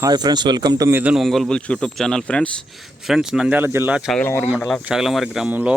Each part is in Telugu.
Hi friends welcome to Mithun Ongole bulls YouTube channel friends friends Nandyal జిల్లా చాగలమూరు మండలం చాగలమారి గ్రామంలో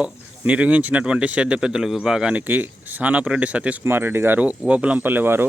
నిర్వహించినటువంటి సేద్య పెద్దల విభాగానికి సానాపురెడ్డి సతీష్ కుమార్ రెడ్డి గారు ఓపులంపల్లి వారు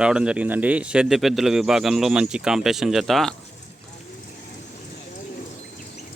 రావడం జరిగిందండి. సేద్య పెద్దల విభాగంలో మంచి కాంపిటీషన్ జత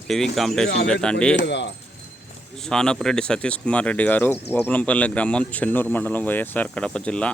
హెవీ కాంపిటీషన్ జత అండి. సానపురెడ్డి సతీష్ కుమార్ రెడ్డి గారు ఓపులంపల్లి గ్రామం చెన్నూరు మండలం వైఎస్ఆర్ కడప జిల్లా.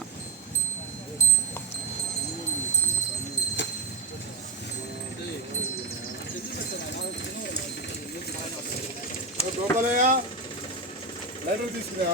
గోపాలయ్య లైటర్ తీసుకురా.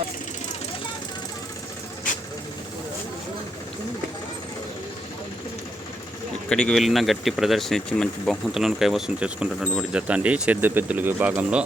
ఇక్కడికి వెళ్ళిన గట్టి ప్రదర్శన ఇచ్చి మంచి బహుమతులను కైవసం చేసుకుంటున్నటువంటి జత అండి సేద్య పెద్దల విభాగంలో.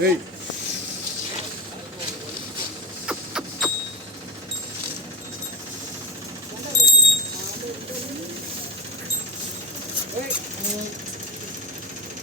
రేయ్.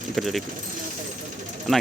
ఇక్కడ చూడు ఇక్కడ. అన్నా